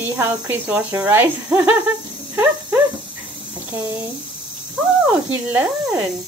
see how Cris wash the rice. okay. Oh, he learned.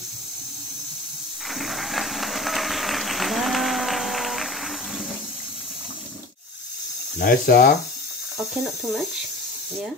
Nice, huh? Okay, not too much. Yeah.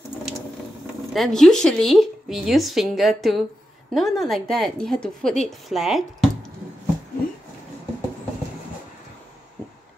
Then usually we use finger to. No, not like that. You have to put it flat.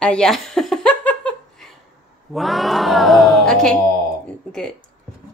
Ah, uh, yeah. wow. Okay. Good.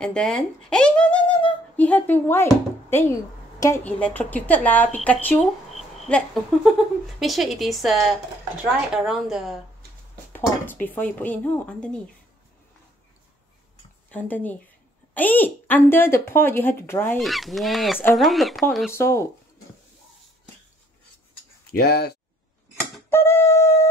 And then, hey, no, no, no, no. You have to wipe. Then you get electrocuted lah, Pikachu. Let make sure it is uh, dry around the pot before you put in. No, underneath. Underneath. Hey, under the pot you have to dry it. Yes, around the pot also. Yes.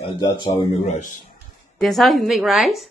And that's how we make rice. That's how you make rice?